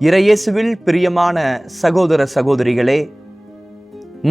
இறையேசுவில் பிரியமான சகோதர சகோதரிகளே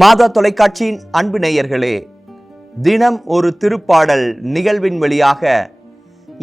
மாதா தொலைக்காட்சியின் அன்பு நேயர்களே தினம் ஒரு திருப்பாடல் நிகழ்வின் வழியாக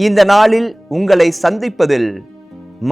இந்த நாளில் உங்களை சந்திப்பதில்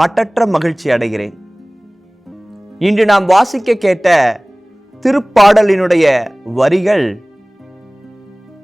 மட்டற்ற மகிழ்ச்சி அடைகிறேன். இன்று நாம் வாசிக்க கேட்ட திருப்பாடலினுடைய வரிகள்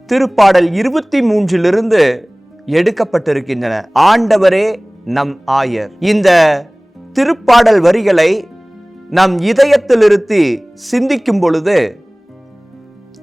திருப்பாடல் இருபத்தி மூன்றிலிருந்து எடுக்கப்பட்டிருக்கின்றன. ஆண்டவரே நம் ஆயர். இந்த திருப்பாடல் வரிகளை நம் இதயத்திலிருத்தி சிந்திக்கும் பொழுது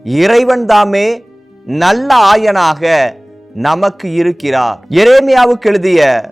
இறைவன் தாமே நல்ல ஆயனாக நமக்கு இருக்கிறார். எரேமியாவுக்கு எழுதிய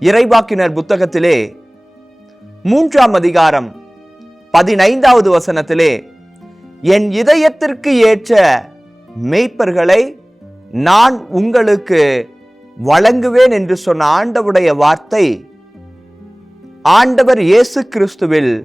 இறைவாக்கினர் புத்தகத்திலே மூன்றாம் அதிகாரம் பதினைந்தாவது வசனத்திலே என் இதயத்திற்கு ஏற்ற மெய்ப்பர்களை நான் உங்களுக்கு வழங்குவேன் என்று சொன்ன ஆண்டவுடைய வார்த்தை ஆண்டவர் இயேசு கிறிஸ்துவில்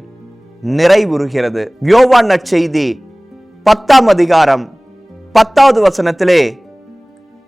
நிறைவுறுகிறது. யோவான் நற்செய்தி பத்தாம் அதிகாரம் பத்தாவது வசனத்திலே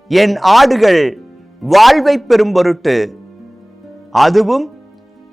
என் ஆடுகள் வாழ்வை பெறும் பொருட்டு அதுவும்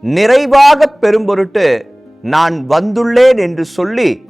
நிறைவாக பெறும் பொருட்டு நான் வந்துள்ளேன் என்று சொல்லி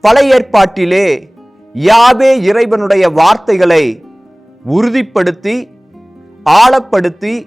பழைய ஏற்பாட்டிலே யாவே இறைவனுடைய வார்த்தைகளை உறுதிப்படுத்தி ஆழப்படுத்தி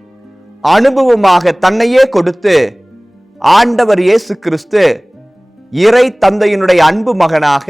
அனுபவமாக தன்னையே கொடுத்து ஆண்டவர் இயேசு கிறிஸ்து இறை தந்தையினுடைய அன்பு மகனாக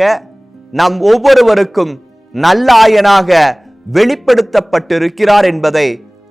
நம் ஒவ்வொருவருக்கும் நல்ல ஆயனாக வெளிப்படுத்தப்பட்டிருக்கிறார் என்பதை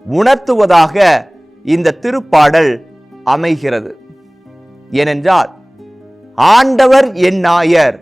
உணர்த்துவதாக இந்த திருப்பாடல் அமைகிறது. ஏனென்றால் ஆண்டவர் என் நாயர்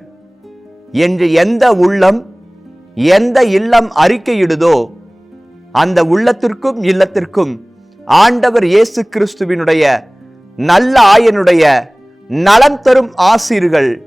என்று எந்த உள்ளம் எந்த இல்லம் அறிக்கையிடுதோ அந்த உள்ளத்திற்கும் இல்லத்திற்கும் ஆண்டவர் இயேசு கிறிஸ்துவினுடைய நல்ல ஆயனுடைய நலம் தரும் ஆசீர்கள்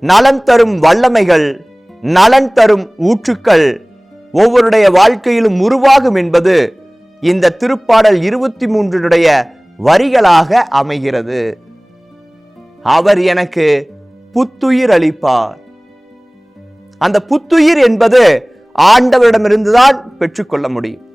நலம் தரும் வல்லமைகள் நலன் தரும் ஊற்றுக்கள் ஒவ்வொருடைய வாழ்க்கையிலும் உருவாகும் என்பது இந்த திருப்பாடல் இருபத்தி மூன்றினுடைய வரிகளாக அமைகிறது. அவர் எனக்கு புத்துயிர் அளிப்பார். அந்த புத்துயிர் என்பது ஆண்டவரிடமிருந்துதான் பெற்றுக்கொள்ள முடியும்.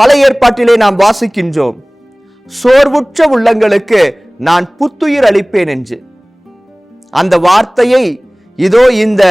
பல ஏற்பாட்டிலே நாம் வாசிக்கின்றோம். சோர்வுற்ற உள்ளங்களுக்கு நான் புத்துயிர் அளிப்பேன் என்று. அந்த வார்த்தையை இதோ இந்த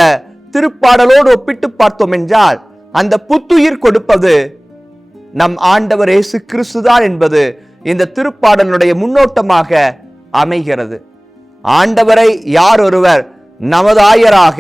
திருப்பாடலோடு ஒப்பிட்டு பார்த்தோம் என்றால் அந்த புத்துயிர் கொடுப்பது நம் ஆண்டவர் இயேசு கிறிஸ்துதான் என்பது இந்த திருப்பாடலுடைய முன்னோட்டமாக அமைகிறது. ஆண்டவரை யார் ஒருவர் நமது ஆயராக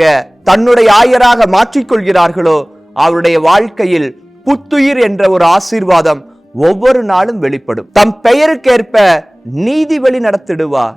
தன்னுடைய ஆயராக மாற்றிக்கொள்கிறார்களோ அவருடைய வாழ்க்கையில் புத்துயிர் என்ற ஒரு ஆசீர்வாதம் ஒவ்வொரு நாளும் வெளிப்படும். தம் பெயருக்கேற்ப நீதி வழி நடத்திடுவார்.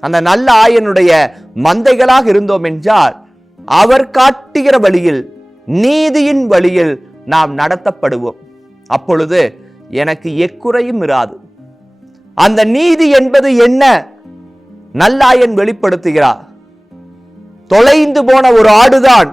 அந்த நல்ல ஆயனுடைய மந்தைகளாக இருந்தோம் என்றால் அவர் காட்டுகிற வழியில் நீதியின் வழியில் நாம் நடத்தப்படுவோம். அப்பொழுது எனக்கு எக்குறையும் இராது. அந்த நீதி என்பது என்ன? நல்லாயன் வெளிப்படுத்துகிறார். தொலைந்து போன ஒரு ஆடுதான்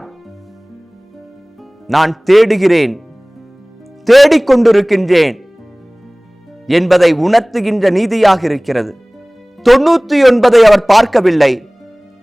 நான் தேடுகிறேன். தேடிக்கொண்டிருக்கின்றேன் என்பதை உணர்த்துகின்ற நீதியாக இருக்கிறது தொண்ணூத்தி ஒன்பதை அவர் பார்க்கவில்லை.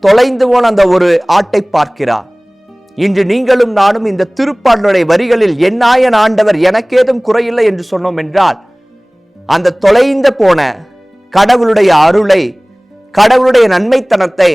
தொலைந்து போன அந்த ஒரு ஆட்டை பார்க்கிறார். இன்று நீங்களும் நானும் இந்த திருப்பாடலுடைய வரிகளில் என்னாயன் ஆண்டவர் எனக்கேதும் குறையில்லை என்று சொன்னோம் என்றால் அந்த தொலைந்த போன கடவுளுடைய அருளை கடவுளுடைய நன்மைத்தனத்தை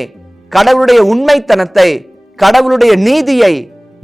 கடவுளுடைய உண்மைத்தனத்தை கடவுளுடைய நீதியை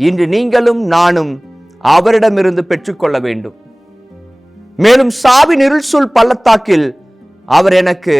இன்று நீங்களும் நானும் அவரிடமிருந்து பெற்றுக்கொள்ள வேண்டும். மேலும் சாவின் இருள் சூழ் பள்ளத்தாக்கில் அவர் எனக்கு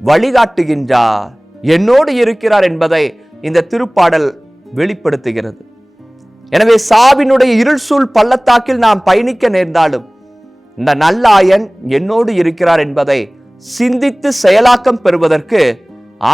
வழிகாட்டுகின்றார். என்னோடு இருக்கிறார் என்பதை இந்த திருப்பாடல் வெளிப்படுத்துகிறது. எனவே சாவினுடைய இருள் சூழ் பள்ளத்தாக்கில் நாம் பயணிக்க நேர்ந்தாலும் இந்த நல்லாயன் என்னோடு இருக்கிறார் என்பதை சிந்தித்து செயலாக்கம் பெறுவதற்கு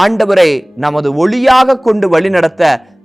ஆண்டவரை நமது ஒளியாக கொண்டு வழிநடத்த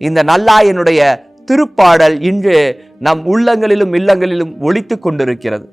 இந்த நல்லாயனுடைய திருப்பாடல் இன்று நம் உள்ளங்களிலும் இல்லங்களிலும் ஒழித்து கொண்டிருக்கிறது.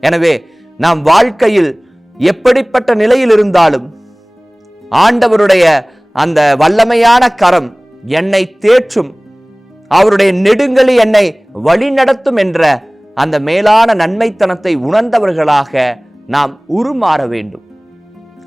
எனவே நாம் வாழ்க்கையில் எப்படிப்பட்ட நிலையில் இருந்தாலும் ஆண்டவருடைய அந்த வல்லமையான கரம் என்னை தேற்றும் அவருடைய நெடுங்கலி என்னை வழிநடத்தும் என்ற அந்த மேலான நன்மைத்தனத்தை உணர்ந்தவர்களாக நாம் உருமாற வேண்டும்.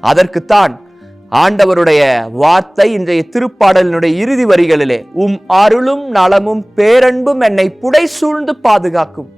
அதற்குத்தான் ஆண்டவருடைய வார்த்தை இன்றைய திருப்பாடலினுடைய இறுதி வரிகளிலே உம் அருளும் நலமும் பேரன்பும் என்னை புடை சூழ்ந்து பாதுகாக்கும்.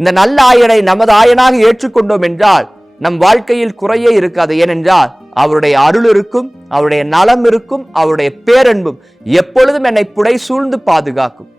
இந்த நல்ல ஆயனை நமது ஆயனாக ஏற்றுக்கொண்டோம் என்றால் நம் வாழ்க்கையில் குறையே இருக்காது. ஏனென்றால் அவருடைய அருள் இருக்கும் அவருடைய நலம் இருக்கும் அவருடைய பேரன்பும் எப்பொழுதும் என்னை புடை சூழ்ந்து பாதுகாக்கும்.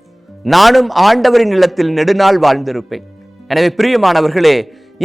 நானும் ஆண்டவரின் இல்லத்தில் நெடுநாள் வாழ்ந்திருப்பேன். எனவே பிரியமானவர்களே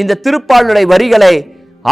இந்த திருப்பாளுடைய வரிகளை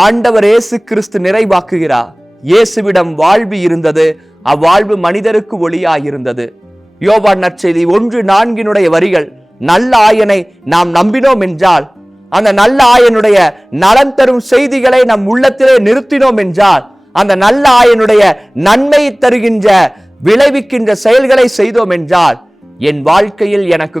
ஆண்டவர் இயேசு கிறிஸ்து நிறைவாக்குகிறார். இயேசுவிடம் வாழ்வு இருந்தது. அவ்வாழ்வு மனிதருக்கு ஒளியாயிருந்தது. யோவான் நற்செய்தி ஒன்று நான்கினுடைய வரிகள் நல்ல ஆயனை நாம் நம்பினோம் என்றால் அந்த நல்ல ஆயனுடைய நலன் தரும் செய்திகளை நம் உள்ளத்திலே நிறுத்தினோம் என்றால் அந்த நல்ல ஆயனுடைய நன்மை தருகின்ற விளைவிக்கின்ற செயல்களை செய்தோம் என்றால் என் வாழ்க்கையில் எனக்கு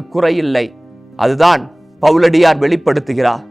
குறையில்லை. அதுதான் பவுலடியார் வெளிப்படுத்துகிறார்.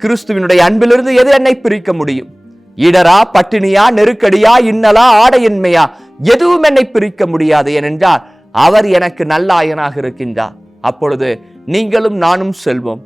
கிறிஸ்துவினுடைய அன்பிலிருந்து எது என்னை பிரிக்க முடியும்? இடரா பட்டினியா நெருக்கடியா இன்னலா ஆடையின்மையா? எதுவும் என்னை பிரிக்க முடியாது ஏனென்றால் அவர் எனக்கு நல்ல ஆயனாக இருக்கின்றார். அப்பொழுது நீங்களும் நானும் செல்வோம்.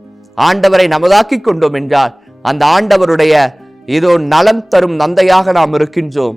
ஆண்டவரை நமதாக்கி கொண்டோம் என்றால் அந்த ஆண்டவருடைய இதோ நலம் தரும் நந்தையாக நாம் இருக்கின்றோம்.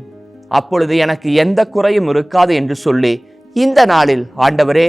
அப்பொழுது எனக்கு எந்த குறையும் இருக்காது என்று சொல்லி இந்த நாளில் ஆண்டவரே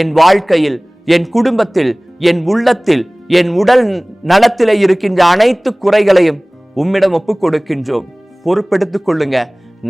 என் வாழ்க்கையில் என் குடும்பத்தில் என் உள்ளத்தில் என் உடல் நலத்திலே இருக்கின்ற அனைத்து குறைகளையும் உம்மிடம் ஒப்புக் கொடுக்கின்றோம் பொறுப்பெடுத்துக் கொள்ளுங்க.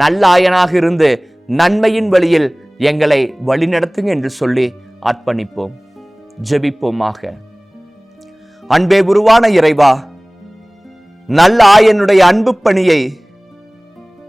நல்ல ஆயனாக இருந்து நன்மையின் வழியில் எங்களை வழிநடத்துங்க என்று சொல்லி அர்ப்பணிப்போம். ஜெபிப்போமாக. அன்பே உருவான இறைவா நல்ல ஆயனுடைய அன்பு பணியை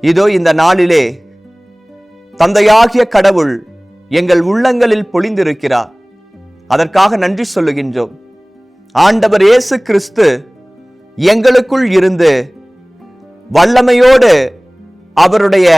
இதோ இந்த நாளிலே தந்தையாகிய கடவுள் எங்கள் உள்ளங்களில் பொழிந்திருக்கிறார். அதற்காக நன்றி சொல்லுகின்றோம். ஆண்டவர் இயேசு கிறிஸ்து எங்களுக்குள் இருந்து வல்லமையோடு அவருடைய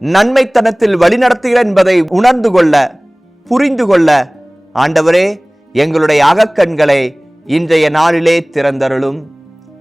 நன்மைத்தனத்தில் வழிநடத்துகிறார் என்பதை உணர்ந்து கொள்ள புரிந்து கொள்ள ஆண்டவரே எங்களுடைய அகக்கண்களை இன்றைய நாளிலே திறந்தருளும்.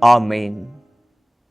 ஆமேன்.